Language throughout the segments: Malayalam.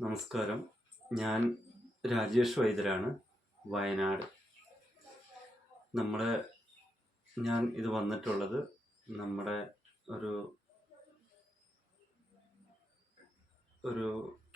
നമസ്കാരം. ഞാൻ രാജേഷ് വൈദ്യരാണ്. വയനാട്. നമ്മുടെ ഞാൻ ഇത് വന്നിട്ടുള്ളത് നമ്മുടെ ഒരു ഒരു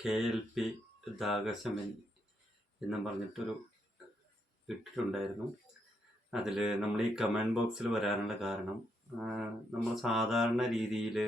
കെ എൽ പി ദാഗശമൻ എന്നും പറഞ്ഞിട്ടൊരു ഇട്ടിട്ടുണ്ടായിരുന്നു. അതിൽ നമ്മൾ ഈ കമന്റ് ബോക്സിൽ വരാനുള്ള കാരണം നമ്മൾ സാധാരണ രീതിയിൽ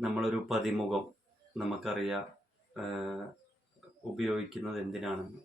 നമ്മളൊരു പതിമുഖം നമുക്കറിയാം. ഉപയോഗിക്കുന്നത് എന്തിനാണെന്ന്.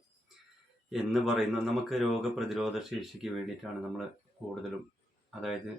എന്ന് പറയുന്നത് നമുക്ക് രോഗപ്രതിരോധ ശേഷിക്ക് വേണ്ടിയിട്ടാണ് നമ്മൾ കൂടുതലും അതായത്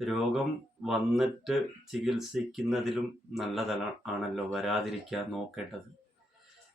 രോഗം വന്നിട്ട് ചികിത്സിക്കുന്നതിലും നല്ലതല ആണല്ലോ വരാതിരിക്കാൻ നോക്കേണ്ടത്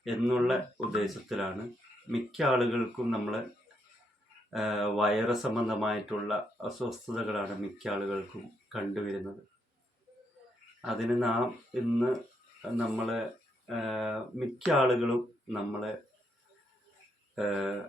എന്നുള്ള ഉദ്ദേശത്തിലാണ്. മിക്ക ആളുകൾക്കും നമ്മൾ വൈറസ് സംബന്ധമായിട്ടുള്ള അസ്വസ്ഥതകളാണ് മിക്ക ആളുകൾക്കും കണ്ടുവരുന്നത്. അതിന് നാം ഇന്ന് നമ്മളെ ആഹ് മിക്ക ആളുകളും നമ്മളെ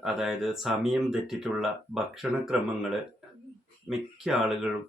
അതായത് സമയം തെറ്റിട്ടുള്ള ഭക്ഷണക്രമങ്ങൾ മിക്ക ആളുകളും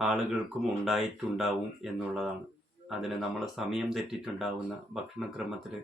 ആളുകൾക്കും ഉണ്ടായിട്ടുണ്ടാവും എന്നുള്ളതാണ്. അതിന് നമ്മൾ സമയം തെറ്റിട്ടുണ്ടാവുന്ന ഭക്ഷണക്രമത്തിൽ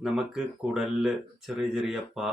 നമുക്ക് കുടലിൽ ചെറിയ ചെറിയ പാ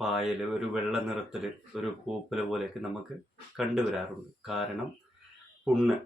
പായൽ ഒരു വെള്ള നിറത്തിൽ ഒരു പൂപ്പൽ പോലെയൊക്കെ നമുക്ക് കണ്ടുവരാറുണ്ട്. കാരണം പുണ്ണ്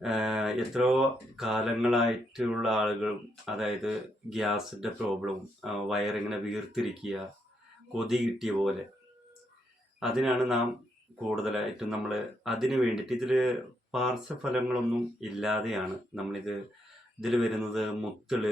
എത്രയോ കാലങ്ങളായിട്ടുള്ള ആളുകളും അതായത് ഗ്യാസിന്റെ പ്രോബ്ലം വയറിങ്ങനെ വീർത്തിരിക്കുക കൊതി കിട്ടിയ പോലെ. അതിനാണ് നാം കൂടുതലായിട്ടും നമ്മൾ അതിന് വേണ്ടിയിട്ട് ഇതിൽ പാർശ്വഫലങ്ങളൊന്നും ഇല്ലാതെയാണ് നമ്മളിത് ഇതിൽ വരുന്നത് മുത്തിൾ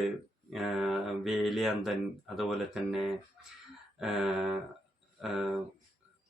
വേലിയാന്തൻ അതുപോലെ തന്നെ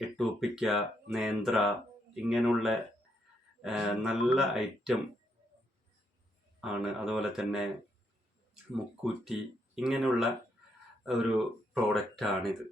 എട്ടുപ്പിക്ക നേന്ത്ര ഇങ്ങനെയുള്ള നല്ല ഐറ്റം ആണ്. അതുപോലെ തന്നെ മുക്കൂറ്റി ഇങ്ങനെയുള്ള ഒരു പ്രോഡക്റ്റാണിത്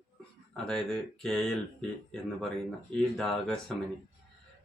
അതായത് കെ എൽ പി എന്ന് പറയുന്ന ഈ ദാഹശമനി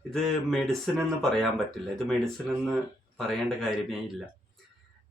ഇത് മെഡിസിൻ എന്ന് പറയാൻ പറ്റില്ല. ഇത് മെഡിസിൻ എന്ന് പറയേണ്ട കാര്യമേ ഇല്ല.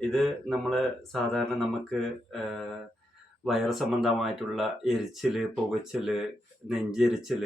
ഇത് നമ്മൾ സാധാരണ നമുക്ക് വയറ് സംബന്ധമായിട്ടുള്ള എരിച്ചിൽ പുകച്ചിൽ നെഞ്ചെരിച്ചിൽ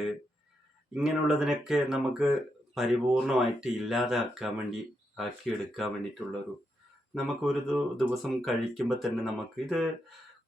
ഇങ്ങനെയുള്ളതിനൊക്കെ നമുക്ക് പരിപൂർണമായിട്ട് ഇല്ലാതാക്കാൻ വേണ്ടി ആക്കിയെടുക്കാൻ വേണ്ടിയിട്ടുള്ളൊരു നമുക്കൊരു ദിവസം കഴിക്കുമ്പോൾ തന്നെ നമുക്ക് ഇത്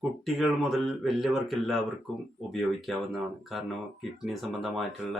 കുട്ടികൾ മുതൽ വലിയവർക്ക് എല്ലാവർക്കും ഉപയോഗിക്കാവുന്നതാണ്. കാരണം കിഡ്നി സംബന്ധമായിട്ടുള്ള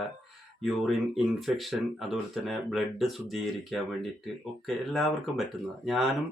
യൂറിൻ ഇൻഫെക്ഷൻ അതുപോലെ തന്നെ ബ്ലഡ് ശുദ്ധീകരിക്കാൻ വേണ്ടിയിട്ട് ഒക്കെ എല്ലാവർക്കും പറ്റുന്നതാണ്. ഞാനും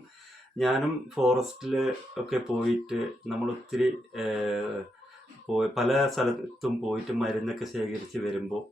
ഞാനും ഫോറസ്റ്റിൽ ഒക്കെ പോയിട്ട് നമ്മൾ ഒത്തിരി പോയി പല സ്ഥലത്തും പോയിട്ട് മരുന്നൊക്കെ ശേഖരിച്ച് വരുമ്പോൾ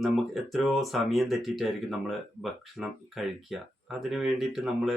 നമുക്ക് എത്രയോ സമയം തെറ്റിയിട്ടായിരിക്കും നമ്മൾ ഭക്ഷണം കഴിക്കുക. അതിന് വേണ്ടിയിട്ട് നമ്മൾ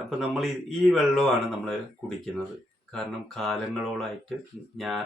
അപ്പം നമ്മൾ ഈ- വെള്ളമാണ് നമ്മൾ കുടിക്കുന്നത്. കാരണം കാലങ്ങളോളായിട്ട് ഞാൻ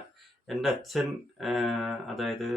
എന്റെ അച്ഛൻ അതായത്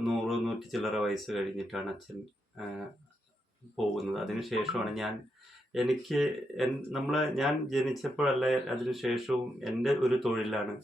നൂറ് നൂറ്റി ചില്ലറ വയസ്സ് കഴിഞ്ഞിട്ടാണ് അച്ഛൻ പോകുന്നത്. അതിന് ശേഷമാണ് ഞാൻ എനിക്ക് നമ്മൾ ഞാൻ ജനിച്ചപ്പോഴല്ല അതിനുശേഷവും എന്റെ ഒരു തൊഴിലാണ്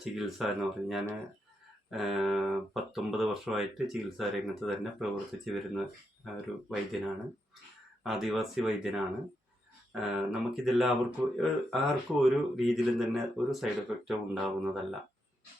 ചികിത്സ എന്ന് പറഞ്ഞ് ഞാൻ പത്തൊമ്പത് വർഷമായിട്ട് ചികിത്സാ രംഗത്ത് തന്നെ പ്രവർത്തിച്ച് വരുന്ന ഒരു വൈദ്യനാണ്. ആദിവാസി വൈദ്യനാണ്. നമുക്കിതെല്ലാവർക്കും ആർക്കും ഒരു രീതിയിലും തന്നെ ഒരു സൈഡ് എഫക്റ്റോ ഉണ്ടാകുന്നതല്ല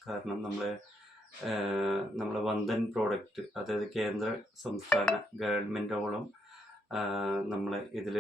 കാരണം നമ്മൾ നമ്മളെ വന്ദൻ പ്രോഡക്റ്റ് അതായത് കേന്ദ്ര സംസ്ഥാന ഗവൺമെന്റോളം നമ്മളെ ഇതിൽ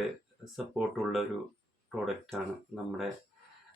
സപ്പോർട്ടുള്ള ഒരു പ്രോഡക്റ്റാണ് നമ്മുടെ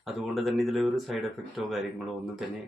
അതുകൊണ്ട് തന്നെ ഇതിൽ ഒരു സൈഡ് എഫക്റ്റോ കാര്യങ്ങളോ ഒന്നും തന്നെ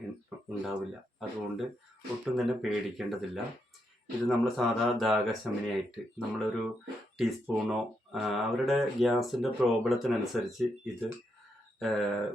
ഉണ്ടാവില്ല. അതുകൊണ്ട് ഒട്ടും തന്നെ പേടിക്കേണ്ടതില്ല. ഇത് നമ്മൾ സാധാ ദാഹശമനിയായിട്ട് നമ്മളൊരു ടീസ്പൂണോ അവരുടെ ഗ്യാസിന്റെ പ്രോബ്ലത്തിനനുസരിച്ച് ഇത്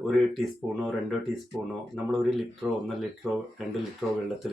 ഒരു ടീസ്പൂണോ രണ്ടോ ടീസ്പൂണോ നമ്മൾ ഒരു ലിറ്ററോ ഒന്നര ലിറ്ററോ രണ്ട് ലിറ്ററോ വെള്ളത്തിൽ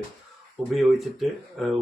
ഉപയോഗിച്ചിട്ട്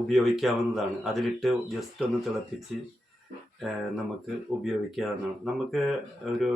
ഉപയോഗിക്കാവുന്നതാണ്. അതിലിട്ട് ജസ്റ്റ് ഒന്ന് തിളപ്പിച്ച് നമുക്ക് ഉപയോഗിക്കാവുന്നതാണ്. നമുക്ക് ഒരു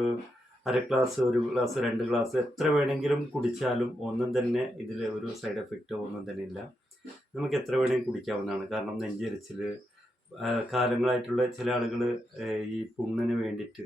അര ഗ്ലാസ് ഒരു ഗ്ലാസ് രണ്ട് ഗ്ലാസ് എത്ര വേണമെങ്കിലും കുടിച്ചാലും ഒന്നും തന്നെ ഇതിൽ ഒരു സൈഡ് എഫക്റ്റോ ഒന്നും തന്നെ ഇല്ല. നമുക്ക് എത്ര വേണമെങ്കിലും കുടിക്കാവുന്നതാണ്. കാരണം നെഞ്ചരിച്ചിൽ കാലങ്ങളായിട്ടുള്ള ചില ആളുകൾ ഈ പുണ്ണിന് വേണ്ടിയിട്ട്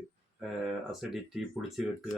അസിഡിറ്റി പുളിച്ച് കെട്ടുക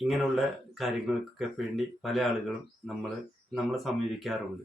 ഇങ്ങനെയുള്ള കാര്യങ്ങൾക്കൊക്കെ വേണ്ടി പല ആളുകളും നമ്മൾ നമ്മളെ സമീപിക്കാറുണ്ട്.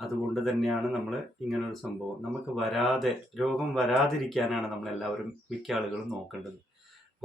അതുകൊണ്ട് തന്നെയാണ് നമ്മൾ ഇങ്ങനൊരു സംഭവം. നമുക്ക് വരാതെ രോഗം വരാതിരിക്കാനാണ് നമ്മളെല്ലാവരും മിക്ക ആളുകളും നോക്കേണ്ടത്.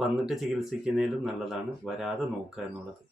വന്നിട്ട് ചികിത്സിക്കുന്നതിലും നല്ലതാണ്. വരാതെ നോക്കുക എന്നുള്ളത്.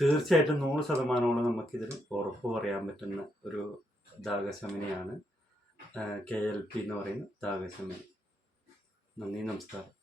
തീർച്ചയായിട്ടും നൂറ് ശതമാനമോളം നമുക്കിതിൽ ഉറപ്പ് പറയാൻ പറ്റുന്ന ഒരു ദാഹശമനിയാണ് കെ എൽ പി എന്ന് പറയുന്ന ദാഹശമനി. നന്ദി നമസ്കാരം.